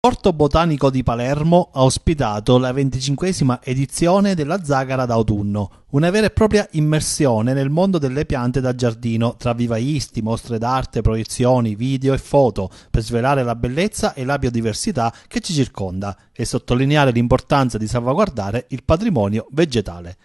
L'Orto Botanico di Palermo ha ospitato la venticinquesima edizione della Zagara d'autunno, una vera e propria immersione nel mondo delle piante da giardino, tra vivaisti, mostre d'arte, proiezioni, video e foto, per svelare la bellezza e la biodiversità che ci circonda e sottolineare l'importanza di salvaguardare il patrimonio vegetale.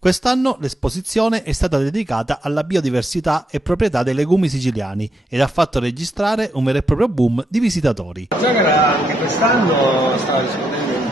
Quest'anno l'esposizione è stata dedicata alla biodiversità e proprietà dei legumi siciliani ed ha fatto registrare un vero e proprio boom di visitatori. Zagara anche quest'anno sta rispondendo in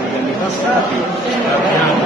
negli anni passati, abbiamo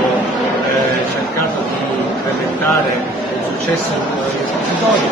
eh, cercato di incrementare il successo degli espositori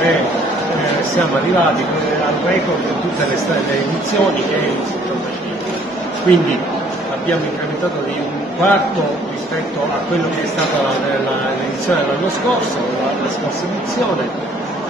e eh, siamo arrivati al record di tutte le, le edizioni che è il 75. Quindi abbiamo incrementato di un quarto rispetto a quello che è stato l'edizione dell'anno scorso, la, la scorsa edizione,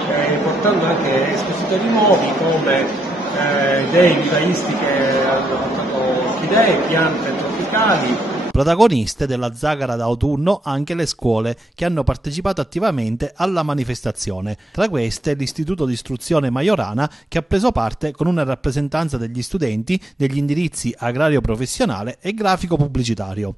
eh, portando anche espositori nuovi come eh, dei vivaisti che hanno portato orchidee, piante tropicali, Protagoniste della Zagara d'autunno anche le scuole che hanno partecipato attivamente alla manifestazione. Tra queste l'Istituto di Istruzione Majorana che ha preso parte con una rappresentanza degli studenti degli indirizzi agrario professionale e grafico pubblicitario.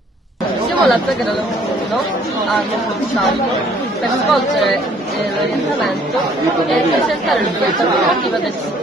Siamo alla Zagara d'autunno a Montalto per svolgere eh, l'orientamento e presentare l'offerta formativa del sito.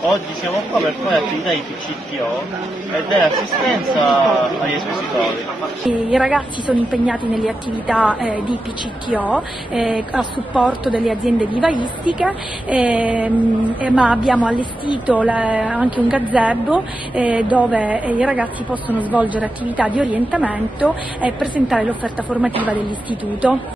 Oggi siamo qua per fare attività di PCTO e dare assistenza agli espositori. I ragazzi sono impegnati nelle attività eh, di PCTO eh, a supporto delle aziende vivaistiche, ehm, eh, ma abbiamo allestito la, anche un gazebo eh, dove i ragazzi possono svolgere attività di orientamento e presentare l'offerta formativa dell'istituto.